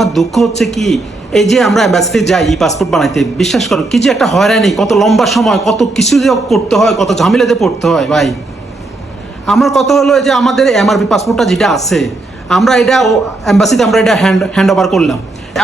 আমার দুঃখ হচ্ছে কি, এই যে আমরা অ্যাম্বাসিতে যাই ই পাসপোর্ট বানাইতে, বিশ্বাস করো, কি যে একটা হয়রানি, কত লম্বা সময়, কত কিছু করতে হয়, কত ঝামেলাতে পড়তে হয়, ভাই। আমার কথা হলো যে আমাদের এমআরপি পাসপোর্টটা যেটা আছে, আমরা এটা অ্যাম্বাসিতে আমরা এটা হ্যান্ড হ্যান্ড ওভার করলাম।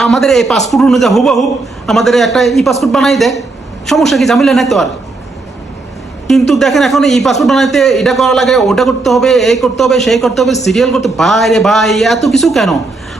আমাদের এই পাসপোর্ট অনুযায়ী হুবহু আমাদের একটা ই পাসপোর্ট বানাই দেয়, সমস্যা কি, ঝামেলা নাই তো আর? কিন্তু দেখেন এখন ই পাসপোর্ট বানাইতে এটা করা লাগে, ওটা করতে হবে, এই করতে হবে, সেই করতে হবে সিরিয়াল করতে ভাই রে ভাই, এত কিছু কেন?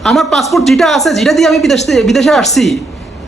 আমার পাসপোর্ট যেটা আছে, যেটা দিয়ে আমি বিদেশ বিদেশে আসছি,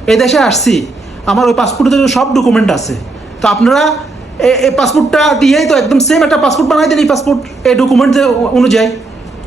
এই দেশে আসছি, আমার ওই পাসপোর্টে সব ডকুমেন্ট আছে। তো আপনারা এ- এই পাসপোর্টটা দিয়েই তো একদম সেম একটা পাসপোর্ট বানাই দেন এই পাসপোর্ট এই ডকুমেন্ট অনুযায়ী।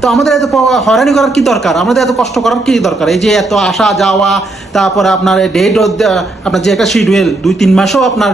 তো আমাদের এত হয়রানি করার কি দরকার? আমাদের এত কষ্ট করার কি দরকার? এই যে এত আসা, যাওয়া, তারপরে আপনার ডেট আপনার যে একটা শিডিউল দুই, তিন মাসও আপনার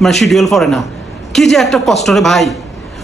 মানে শিডিউল পড়ে না। কি যে একটা কষ্ট রে ভাই।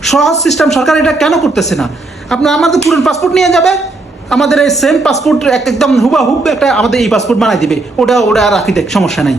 সহজ সিস্টেম সরকার এটা কেন করতেছে না? আপনার আমাদের পুরনো পাসপোর্ট নিয়ে যাবে। আমাদের এই সেম পাসপোর্ট একদম হুবা হুব একটা আমাদের এই পাসপোর্ট বানাই দিবে। ওটা ওটা রাখি দেখ সমস্যা নাই।